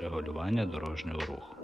Регулювання дорожнього руху.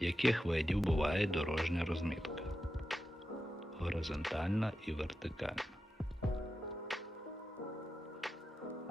Яких видів буває дорожня розмітка? Горизонтальна і вертикальна.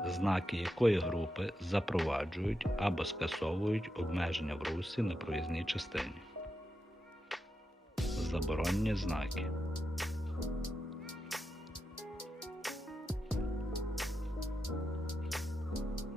Знаки якої групи запроваджують або скасовують обмеження в русі на проїзній частині? Заборонні знаки.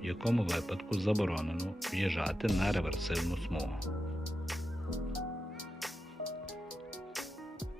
Якому випадку заборонено в'їжджати на реверсивну смугу?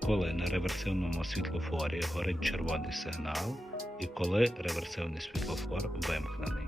Коли на реверсивному світлофорі горить червоний сигнал і коли реверсивний світлофор вимкнений.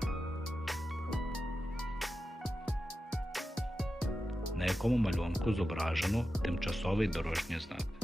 На якому малюнку зображено тимчасовий дорожній знак?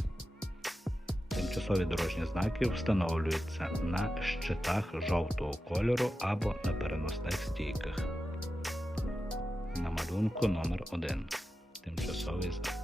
Тимчасові дорожні знаки встановлюються на щитах жовтого кольору або на переносних стійках. На малюнку номер 1 Тимчасовий знак.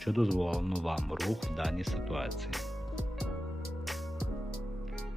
Що дозволено вам рух в даній ситуації?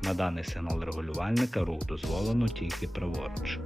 На даний сигнал регулювальника рух дозволено тільки праворуч.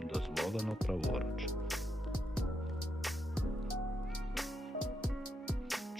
Дозволено праворуч.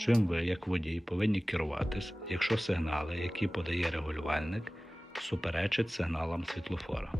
Чим ви, як водій, повинні керуватись, якщо сигнали, які подає регулювальник, суперечать сигналам світлофора?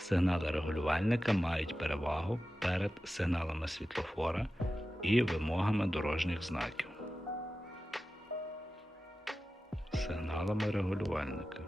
Сигнали регулювальника мають перевагу перед сигналами світлофора і вимогами дорожніх знаків. Сигналами регулювальника.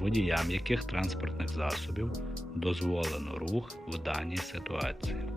Водіям яких транспортних засобів дозволено рух в даній ситуації.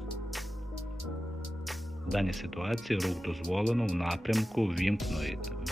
В даній ситуації рух дозволено в напрямку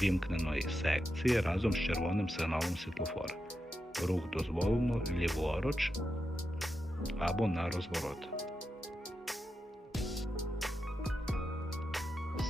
вімкненої секції разом з червоним сигналом світлофора. Рух дозволено ліворуч або на розворот.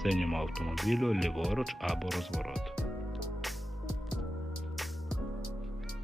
Синьому автомобілю ліворуч або розворот.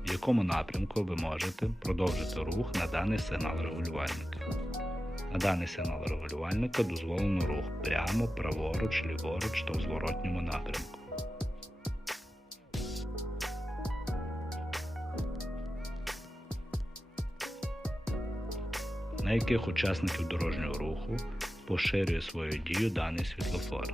В якому напрямку ви можете продовжити рух на даний сигнал регулювальника. На даний сигнал регулювальника дозволено рух прямо, праворуч, ліворуч та в зворотньому напрямку. На яких учасників дорожнього руху поширює свою дію даний світлофор?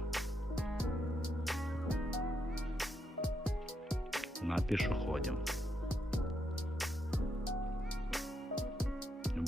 На пішоходів.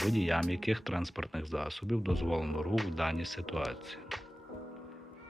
Водіям яких транспортних засобів дозволено рух в даній ситуації.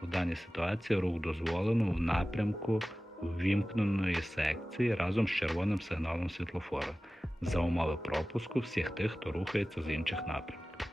У даній ситуації рух дозволено в напрямку ввімкненої секції разом з червоним сигналом світлофора за умови пропуску всіх тих, хто рухається з інших напрямків.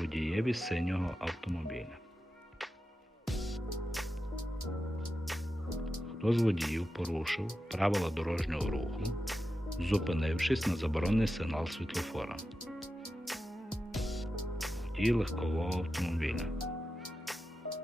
Водієві синього автомобіля. Хто з водіїв порушив правила дорожнього руху зупинившись на заборонений сигнал світлофора. Водій легкового автомобіля,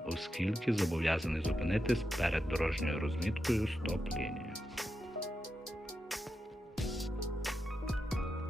оскільки зобов'язаний зупинитись перед дорожньою розміткою стоп-лінії.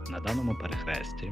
На даному перехресті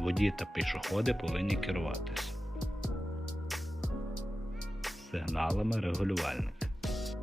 водії та пішоходи повинні керуватись сигналами регулювальника.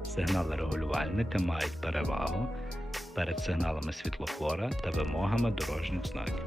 Сигнали регулювальника мають перевагу перед сигналами світлофора та вимогами дорожніх знаків.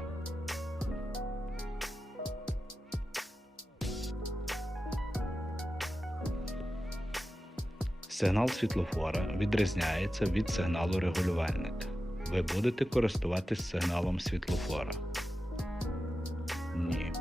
Сигнал світлофора відрізняється від сигналу регулювальника. Ви будете користуватись сигналом світлофора. Ні.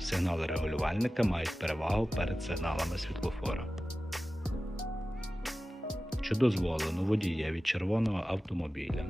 Сигнали регулювальника мають перевагу перед сигналами світлофора що дозволено водієві червоного автомобіля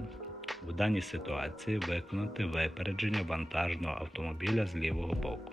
в даній ситуації виконати випередження вантажного автомобіля з лівого боку.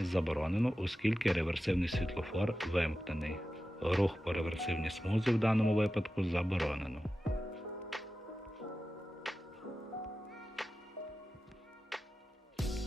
Заборонено, оскільки реверсивний світлофор вимкнений. Рух по реверсивній смузі в даному випадку заборонено.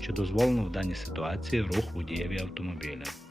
Чи дозволено в даній ситуації рух водієві автомобіля?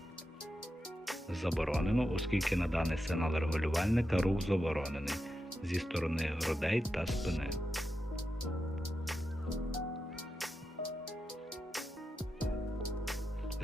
Заборонено, оскільки на даний сигнал регулювальника рух заборонений зі сторони грудей та спини.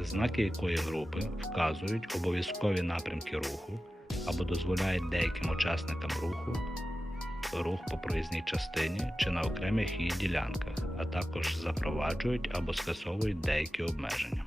знаки якої групи вказують обов'язкові напрямки руху або дозволяють деяким учасникам руху рух по проїзній частині чи на окремих її ділянках, а також запроваджують або скасовують деякі обмеження.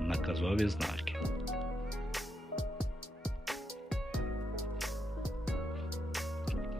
Наказові знаки.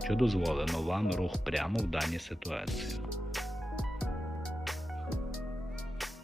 Що дозволено вам рух прямо в даній ситуації?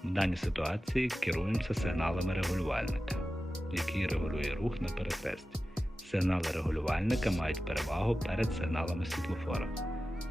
В даній ситуації керуємося сигналами регулювальника, який регулює рух на перехресті. Сигнали регулювальника мають перевагу перед сигналами світлофора.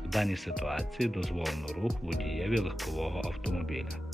В даній ситуації дозволено рух водієві легкового автомобіля.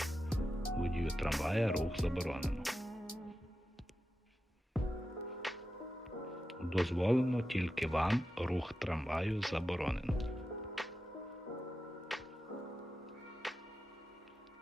Водію трамвая рух заборонено. Дозволено тільки вам рух трамваю заборонено.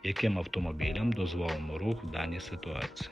Яким автомобілям дозволено рух в даній ситуації?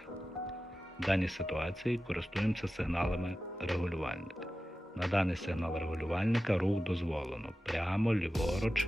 В даній ситуації користуємося сигналами регулювальника. На даний сигнал регулювальника рух дозволено прямо, ліворуч,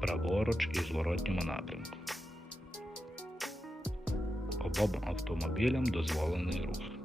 праворуч і в зворотньому напрямку. Обом автомобілям дозволений рух.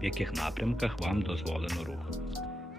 В яких напрямках вам дозволено рух?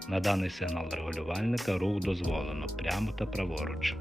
На даний сигнал регулювальника рух дозволено прямо та праворуч.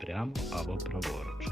Прямо або праворуч.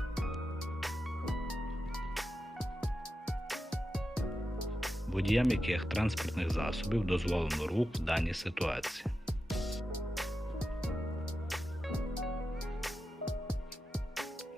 Водіям яких транспортних засобів дозволено рух в даній ситуації.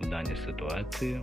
В даній ситуації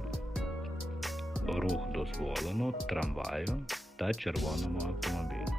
рух дозволено трамваю та червоному автомобілю.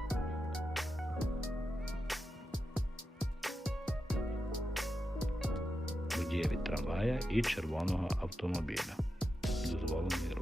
Водієві трамвая і червоного автомобіля. Дозволений